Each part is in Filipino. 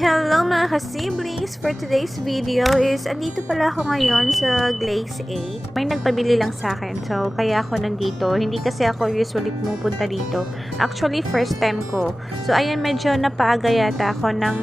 Hello mga ka-siblings! For today's video is, andito pala ako ngayon sa Glaze 8. May nagpabili lang sa akin, so kaya ako nandito. Hindi kasi ako usually pumupunta dito. Actually, first time ko. So ayun, medyo napaaga yata ako ng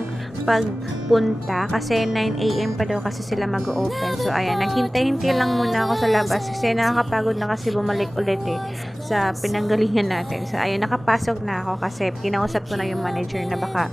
pagpunta kasi 9am pa daw kasi sila mag-open. So ayan, naghintay-hintay lang muna ako sa labas kasi nakakapagod na kasi bumalik ulit eh sa pinanggalingan natin. So ayun, nakapasok na ako kasi kinausap ko na yung manager na baka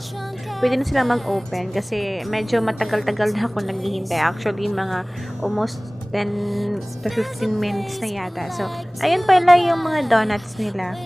pwede na sila mag-open kasi medyo matagal-tagal na ako naghihintay. Actually, mga almost 10 to 15 minutes na yata. So, ayan pala yung mga donuts nila.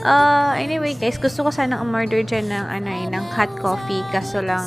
Uh, anyway guys, gusto ko sana umorder dyan ng, ano, eh, ng hot coffee kaso lang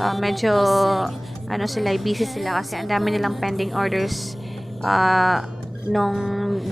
uh, medyo ano sila, busy sila kasi ang dami nilang pending orders uh, nung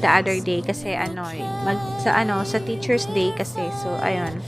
the other day kasi ano eh, mag, sa ano sa teachers day kasi so ayun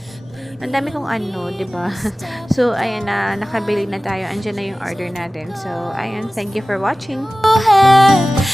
ang dami kong ano, 'di ba? so ayan na nakabili na tayo. Andiyan na yung order natin. So ayun, thank you for watching.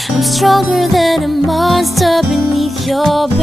I'm stronger than a monster beneath your.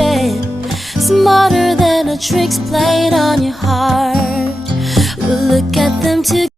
Smarter than a trick's played on your heart. Look at them together.